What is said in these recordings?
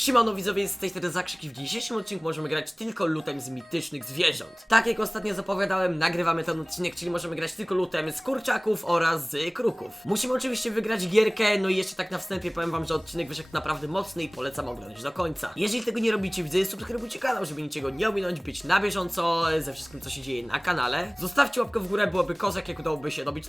Siemano widzowie, z tej strony Zakrzyk i w dzisiejszym odcinku możemy grać tylko lutem z mitycznych zwierząt. Tak jak ostatnio zapowiadałem, nagrywamy ten odcinek, czyli możemy grać tylko lutem z kurczaków oraz z kruków. Musimy oczywiście wygrać gierkę, no i jeszcze tak na wstępie powiem wam, że odcinek wyszedł naprawdę mocny i polecam oglądać do końca. Jeżeli tego nie robicie, widzę, subskrybujcie kanał, żeby niczego nie ominąć, być na bieżąco ze wszystkim, co się dzieje na kanale. Zostawcie łapkę w górę, byłoby kozak, jak udałoby się dobić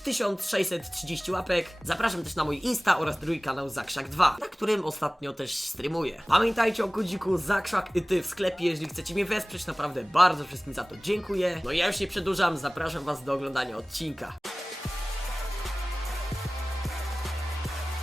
1630 łapek. Zapraszam też na mój Insta oraz drugi kanał Zakrzak 2, na którym ostatnio też streamuję. Pamiętajcie o kodziku Zakrzak i ty w sklepie, jeżeli chcecie mnie wesprzeć, naprawdę bardzo wszystkim za to dziękuję. No ja już nie przedłużam, zapraszam was do oglądania odcinka.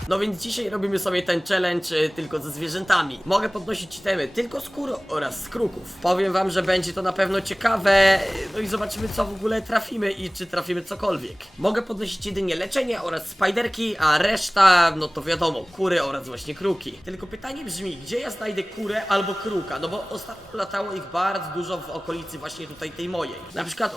No więc dzisiaj robimy sobie ten challenge y, tylko ze zwierzętami. Mogę podnosić itemy tylko z kur oraz z kruków. Powiem wam, że będzie to na pewno ciekawe, y, no i zobaczymy co w ogóle trafimy i czy trafimy cokolwiek. Mogę podnosić jedynie leczenie oraz spiderki, a reszta, no to wiadomo, kury oraz właśnie kruki. Tylko pytanie brzmi, gdzie ja znajdę kurę albo kruka? No bo ostatnio latało ich bardzo dużo w okolicy właśnie tutaj tej mojej. Na przykład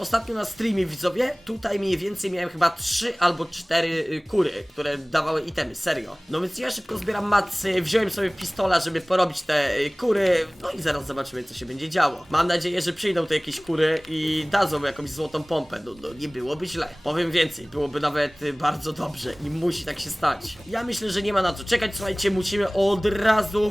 ostatnio na streamie widzowie, tutaj mniej więcej miałem chyba 3 albo 4 kury, które dawały itemy, serio. No więc ja szybko zbieram macy, wziąłem sobie pistola, żeby porobić te y, kury, no i zaraz zobaczymy co się będzie działo. Mam nadzieję, że przyjdą tu jakieś kury i dadzą jakąś złotą pompę, no, no nie byłoby źle. Powiem więcej, byłoby nawet y, bardzo dobrze i musi tak się stać. Ja myślę, że nie ma na co czekać, słuchajcie, musimy od razu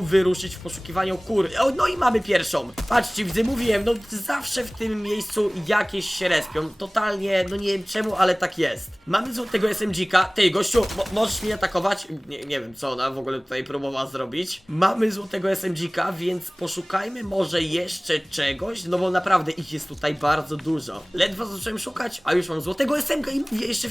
wyruszyć w poszukiwaniu kur. O, no i mamy pierwszą. Patrzcie, widzę, mówiłem, no zawsze w tym miejscu jakieś się respią. Totalnie, no nie wiem czemu, ale tak jest. Mamy złotego SMG-ka. Ty, gościu, mo możesz mnie atakować? Nie, nie wiem, co ona w ogóle tutaj próbowała zrobić. Mamy złotego SMG-ka, więc poszukajmy może jeszcze czegoś, no bo naprawdę ich jest tutaj bardzo dużo. Ledwo zacząłem szukać, a już mam złotego SMG i jeszcze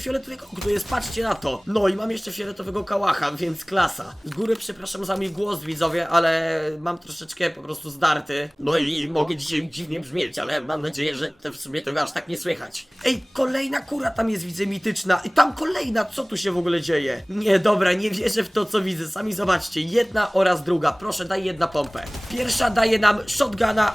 fioletowego, który jest, patrzcie na to. No i mam jeszcze fioletowego kałacha, więc klasa. Z góry przepraszam za mój głos, widzowie, ale mam troszeczkę po prostu zdarty. No i mogę dzisiaj dziwnie brzmieć, ale mam nadzieję, że w sumie tego aż tak nie słychać. Ej, kolejna kura tam jest, widzę, mityczna. I tam kolejna, co tu się w ogóle dzieje? Nie, dobra, nie wierzę w to, co widzę. Sami zobaczcie, jedna oraz druga. Proszę, daj jedna pompę. Pierwsza daje nam shotguna,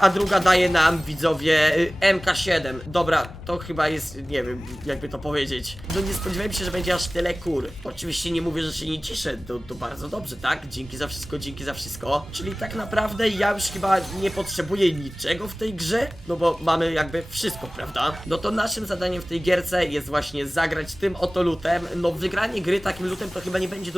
a druga daje nam, widzowie, y, MK7. Dobra, to chyba jest, nie wiem, jakby to powiedzieć. No nie spodziewałem się, że będzie aż tyle kur. Oczywiście nie mówię, że się nie ciszę, to, to bardzo dobrze, tak? Dzięki za wszystko, dzięki za wszystko. Czyli tak naprawdę ja już chyba nie potrzebuję niczego w tej grze, no bo mamy jakby wszystko, prawda? No to naszym zadaniem w tej gierce jest właśnie zagrać tym oto lutem. No wygranie gry takim lutem to chyba nie będzie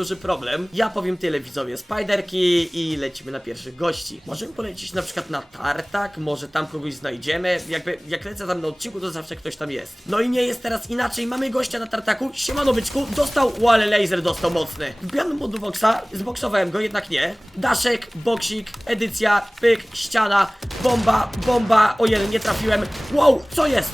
duży problem. Ja powiem tyle widzowie, spiderki i lecimy na pierwszych gości. Możemy polecieć na przykład na tartak, może tam kogoś znajdziemy. Jakby jak lecę tam na odcinku, to zawsze ktoś tam jest. No i nie jest teraz inaczej, mamy gościa na tartaku. Siemano byczku, dostał, ale laser dostał mocny. Wbijam mu do boksa, zboksowałem go, jednak nie. Daszek, boksik, edycja, pyk, ściana, bomba, bomba, o jeden, nie trafiłem. Wow, co jest?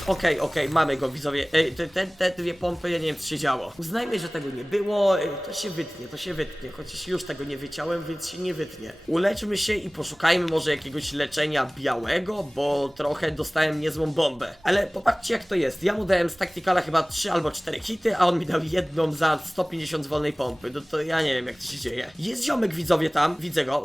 Okej, okej, mamy go widzowie. Ej, te, te, te dwie pompy, ja nie wiem co się działo. Uznajmy, że tego nie było, to się wytnie, to się wytnie, chociaż już tego nie wyciąłem, więc się nie wytnie. Uleczmy się i poszukajmy może jakiegoś leczenia białego, bo trochę dostałem niezłą bombę. Ale popatrzcie jak to jest, ja mu dałem z taktikala chyba 3 albo 4 hity, a on mi dał jedną za 150 z wolnej pompy. No to ja nie wiem jak to się dzieje. Jest ziomek widzowie tam, widzę go,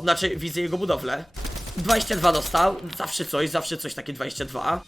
znaczy widzę jego budowlę. 22 dostał, zawsze coś, zawsze coś takie 22.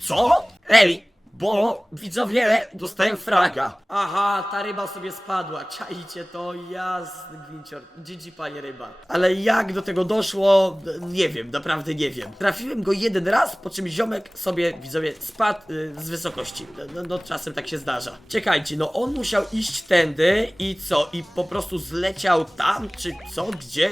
Co? Ej! Bo widzowie, dostałem fraga. Aha, ta ryba sobie spadła. Czajcie to, jasny gwincior. GG panie ryba. Ale jak do tego doszło, nie wiem, naprawdę nie wiem. Trafiłem go jeden raz, po czym ziomek sobie, widzowie, spadł y, z wysokości. No, no czasem tak się zdarza. Czekajcie, no on musiał iść tędy i co? I po prostu zleciał tam, czy co? Gdzie?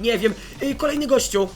Nie wiem. Y, kolejny gościu.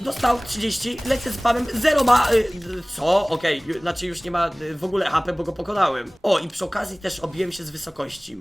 Dostał 30, lecę z pamem, 0 ma. Y, co? Okej, ju- znaczy już nie ma y, w ogóle HP, bo go pokonałem. O, i przy okazji też obiłem się z wysokości. Y,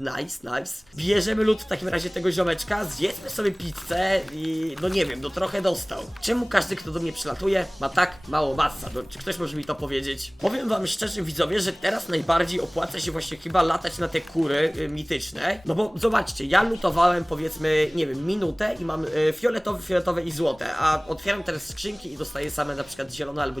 nice, nice. Bierzemy lód w takim razie tego ziomeczka, zjedzmy sobie pizzę i no nie wiem, no trochę dostał. Czemu każdy, kto do mnie przylatuje, ma tak mało masa? No, czy ktoś może mi to powiedzieć? Powiem wam szczerze, widzowie, że teraz najbardziej opłaca się właśnie chyba latać na te kury y, mityczne. No bo zobaczcie, ja lutowałem powiedzmy, nie wiem, minutę i mam y, fioletowe, fioletowe i złote, a otwieram teraz skrzynki i dostaję same na przykład zielone albo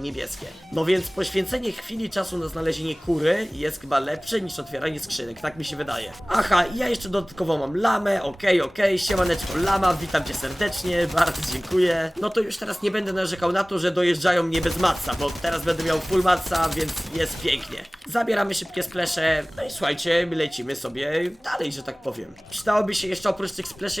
niebieskie. No więc poświęcenie chwili czasu na znalezienie kury jest chyba lepsze niż otwieranie skrzynek, tak mi się wydaje. Aha, i ja jeszcze dodatkowo mam lamę, okej, okej, siemaneczko lama, witam cię serdecznie, bardzo dziękuję. No to już teraz nie będę narzekał na to, że dojeżdżają mnie bez matca, bo teraz będę miał full matca, więc jest pięknie. Zabieramy szybkie splesze, no i słuchajcie, my lecimy sobie dalej, że tak powiem. Przydałoby się jeszcze oprócz tych spleszy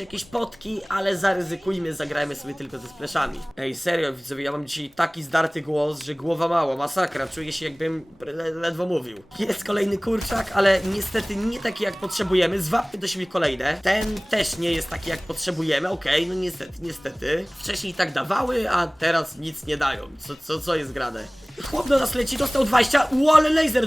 jakieś potki, ale zaryzykujmy, zagrajmy sobie tylko ze spleszami. Ej, serio, widzowie, ja mam dzisiaj taki zdarty głos, że głowa mało, masakra, czuję się jakbym le ledwo mówił. Jest kolejny kurczak, ale niestety nie taki jak potrzebujemy, zwapmy do siebie kolejne. Ten też nie jest taki jak potrzebujemy, okej, no niestety, niestety. Wcześniej tak dawały, a teraz nic nie dają. Co, co, co jest grane? Chłop do nas leci, dostał 20, Ło, ale laser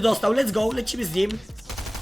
dostał, let's go, lecimy z nim.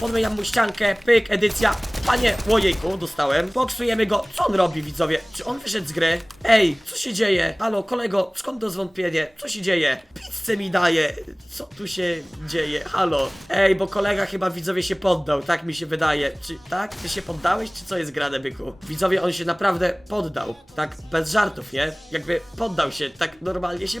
Podmieniam mu ściankę, pyk, edycja. Panie, łojejku, dostałem. Boksujemy go. Co on robi, widzowie? Czy on wyszedł z gry? Ej, co się dzieje? Halo, kolego, skąd to zwątpienie? Co się dzieje? Pizzę mi daje. Co tu się dzieje? Halo. Ej, bo kolega chyba widzowie się poddał, tak mi się wydaje. Czy tak? Ty się poddałeś, czy co jest grane, byku? Widzowie, on się naprawdę poddał. Tak, bez żartów, nie? Jakby poddał się, tak normalnie się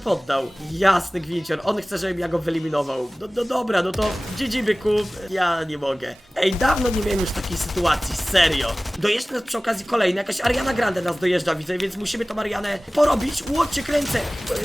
poddał. Jasny gwincior, on chce, żebym ja go wyeliminował. No, no dobra, no to GG, byku. Ja nie mogę. Ej, dawno nie miałem już takiej sytuacji, serio. Dojeżdża przy okazji kolejna, jakaś Ariana Grande nas dojeżdża, widzę, więc musimy tą Arianę porobić. Łocie kręcę,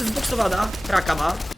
zboksowana, kraka ma.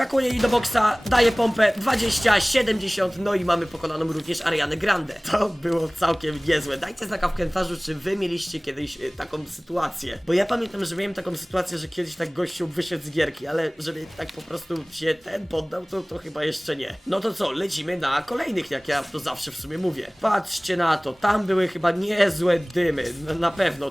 Skakuje jej do boksa, daje pompę 20, 70, no i mamy pokonaną również Arianę Grande. To było całkiem niezłe. Dajcie znaka w komentarzu, czy wy mieliście kiedyś y, taką sytuację. Bo ja pamiętam, że miałem taką sytuację, że kiedyś tak gościu wyszedł z gierki, ale żeby tak po prostu się ten poddał, to, to chyba jeszcze nie. No to co, lecimy na kolejnych, jak ja to zawsze w sumie mówię. Patrzcie na to, tam były chyba niezłe dymy, na, na pewno,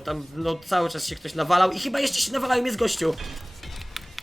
tam no cały czas się ktoś nawalał i chyba jeszcze się nawalają jest gościu.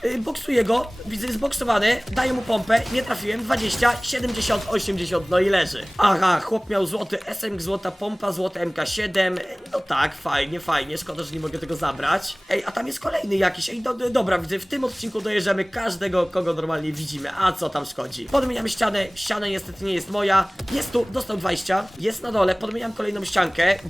Y, Boksuję go, widzę jest boksowany, daję mu pompę, nie trafiłem, 20, 70, 80, no i leży. Aha, chłop miał złoty SMG, złota pompa, złote MK7, no tak, fajnie, fajnie, szkoda, że nie mogę tego zabrać. Ej, a tam jest kolejny jakiś, ej, do, do, dobra, widzę, w tym odcinku dojeżdżamy każdego, kogo normalnie widzimy, a co tam szkodzi. Podmieniamy ścianę, ściana niestety nie jest moja, jest tu, dostał 20, jest na dole, podmieniam kolejną ściankę,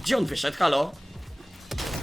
gdzie on wyszedł, halo?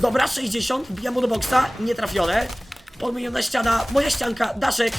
Dobra, 60, wbijam mu do boksa, nie trafione. Podmieniona ściana, moja ścianka, daszek.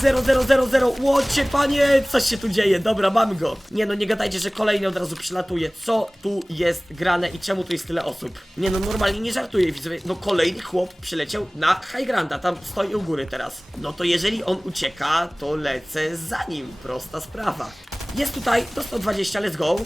0, 0, 0, 0, łocie panie, coś się tu dzieje, dobra, mam go. Nie no, nie gadajcie, że kolejny od razu przylatuje. Co tu jest grane i czemu tu jest tyle osób? Nie no, normalnie nie żartuję, widzowie. No kolejny chłop przyleciał na High Granda, tam stoi u góry teraz. No to jeżeli on ucieka, to lecę za nim, prosta sprawa. Jest tutaj, dostał 20, let's go.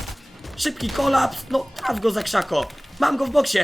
Szybki kolaps, no traf go za krzako. Mam go w boksie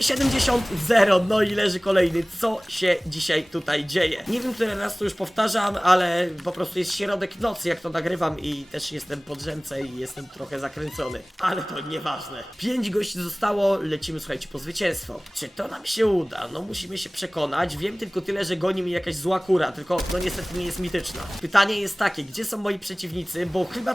70, 0, no i leży kolejny. Co się dzisiaj tutaj dzieje? Nie wiem, który raz to już powtarzam, ale po prostu jest środek nocy, jak to nagrywam i też jestem po drzemce i jestem trochę zakręcony. Ale to nieważne. Pięć gości zostało, lecimy, słuchajcie, po zwycięstwo. Czy to nam się uda? No musimy się przekonać. Wiem tylko tyle, że goni mi jakaś zła kura, tylko no niestety nie jest mityczna. Pytanie jest takie, gdzie są moi przeciwnicy, bo chyba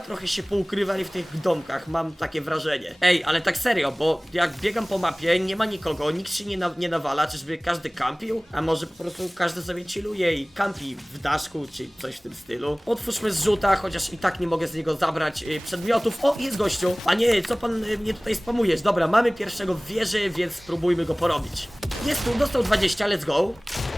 trochę się poukrywali w tych domkach, mam takie wrażenie. Ej, ale tak serio, bo jak biegam po mapie, nie ma nikogo, nikt się nie, na, nie nawala, czyżby każdy kampił? A może po prostu każdy sobie chilluje i kampi w daszku, czy coś w tym stylu. Otwórzmy zrzuta, chociaż i tak nie mogę z niego zabrać y, przedmiotów. O, jest gościu! Panie, co pan y, mnie tutaj spamujesz? Dobra, mamy pierwszego w wieży, więc spróbujmy go porobić. Jest tu, dostał 20, let's go.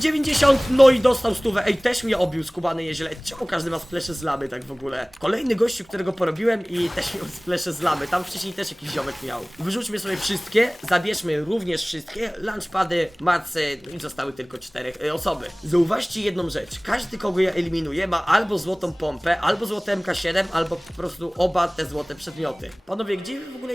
90, no i dostał stówę. Ej, też mnie obił skubany nieźle. Czemu każdy ma splesze z lamy tak w ogóle? Kolejny gościu, którego porobiłem i też miał splesze z lamy. Tam wcześniej też jakiś ziomek miał. Wyrzućmy sobie wszystkie, zabierzmy również wszystkie. Lunchpady, macy, no i zostały tylko cztery e, osoby. Zauważcie jedną rzecz. Każdy, kogo ja eliminuję, ma albo złotą pompę, albo złote MK7, albo po prostu oba te złote przedmioty. Panowie, gdzie wy w ogóle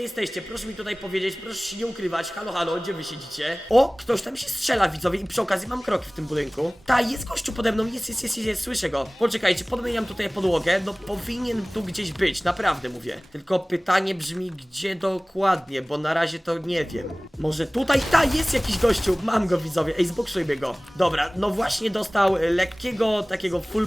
jesteście? Proszę mi tutaj powiedzieć, proszę się nie ukrywać. Halo, halo, gdzie wy siedzicie? O, ktoś tam się strzela, widzowie, i przy okazji mam kroki w tym budynku. Ta, jest gościu pode mną, jest, jest, jest, jest, jest, słyszę go. Poczekajcie, podmieniam tutaj podłogę, no powinien tu gdzieś być, naprawdę mówię. Tylko pytanie brzmi, gdzie dokładnie, bo na razie to nie wiem. Może tutaj? Ta, jest jakiś gościu, mam go widzowie, ej, zboksujmy go. Dobra, no właśnie dostał y, lekkiego takiego full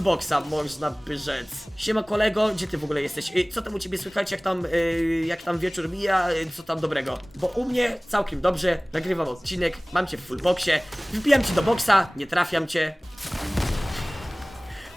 boxa, można by rzec. Siema kolego, gdzie ty w ogóle jesteś? Y, Co tam u ciebie słychać, jak tam, y, jak tam wieczór mija, co tam dobrego? Bo u mnie całkiem dobrze, nagrywam odcinek, mam cię w full boxie, wbijam ci do boksa, nie trafiam cię.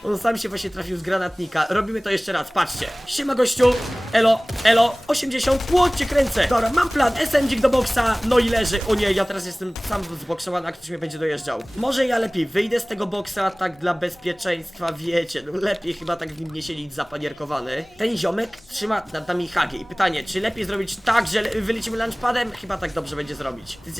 On sam się właśnie trafił z granatnika. Robimy to jeszcze raz, patrzcie. Siema gościu. Elo, elo, 80. Łocie kręcę. Dobra, mam plan. SMG do boksa. No i leży. O nie, ja teraz jestem sam zboksowany, a ktoś mnie będzie dojeżdżał. Może ja lepiej wyjdę z tego boksa, tak dla bezpieczeństwa, wiecie. No lepiej chyba tak w nim nie siedzieć zapanierkowany. Ten ziomek trzyma nad nami hagi. I pytanie, czy lepiej zrobić tak, że le- wylecimy lunchpadem? Chyba tak dobrze będzie zrobić. To jest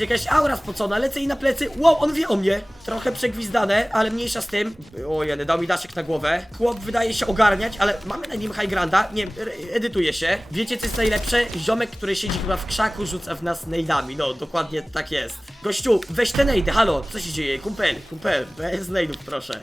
jakaś aura spocona, lecę i na plecy. Wow, on wie o mnie. Trochę przegwizdane, ale mniejsza z tym. O jeden, dał mi daszek na głowę. Chłop wydaje się ogarniać, ale mamy na nim high granda. Nie, edytuje się. Wiecie co jest najlepsze? Ziomek, który siedzi chyba w krzaku, rzuca w nas nejdami. No, dokładnie tak jest. Gościu, weź te nejdy, halo, co się dzieje? Kumpel, kumpel, bez nejdów proszę.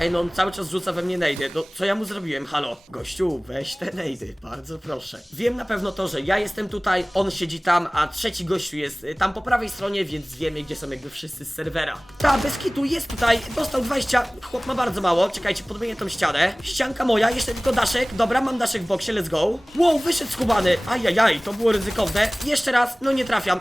Ej, no on cały czas rzuca we mnie nejdy. No, co ja mu zrobiłem? Halo? Gościu, weź te nejdy, bardzo proszę. Wiem na pewno to, że ja jestem tutaj, on siedzi tam, a trzeci gościu jest y, tam po prawej stronie, więc wiemy, gdzie są jakby wszyscy z serwera. Ta, bez kitu jest tutaj, dostał 20, chłop ma bardzo mało. Czekajcie, podmienię tą ścianę. Ścianka moja, jeszcze tylko daszek. Dobra, mam daszek w boksie, let's go. Wow, wyszedł skubany. Ajajaj, to było ryzykowne. Jeszcze raz, no nie trafiam.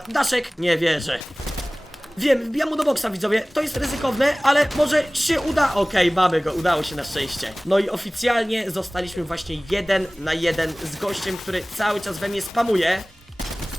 Daszek, nie wierzę. Wiem, wbijam mu do boksa widzowie, to jest ryzykowne, ale może się uda. Okej, mamy go, udało się na szczęście. No i oficjalnie zostaliśmy właśnie jeden na jeden z gościem, który cały czas we mnie spamuje.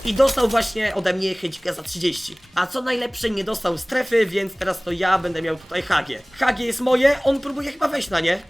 I dostał właśnie ode mnie chycika za 30. A co najlepsze, nie dostał strefy, więc teraz to ja będę miał tutaj hagie. Hagie jest moje, on próbuje chyba wejść na nie.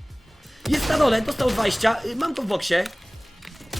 Jest na dole, dostał 20, y, mam go w boksie.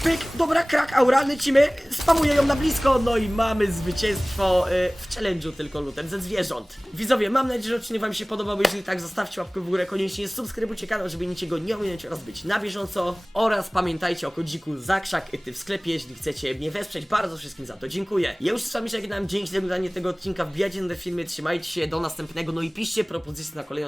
Pyk, dobra, krak, aura, lecimy, spamuję ją na blisko, no i mamy zwycięstwo y, w challenge'u tylko lutem ze zwierząt. Widzowie, mam nadzieję, że odcinek wam się podobał, jeżeli tak, zostawcie łapkę w górę, koniecznie subskrybujcie kanał, żeby niczego nie ominąć oraz być na bieżąco. Oraz pamiętajcie o kodziku Zakrzak ty w sklepie, jeżeli chcecie mnie wesprzeć, bardzo wszystkim za to dziękuję. Ja już z wami żegnam, dzięki za oglądanie tego odcinka, wbijajcie na te filmy, trzymajcie się, do następnego, no i piszcie propozycje na kolejne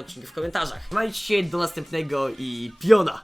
odcinki w komentarzach. Trzymajcie się, do następnego i piona!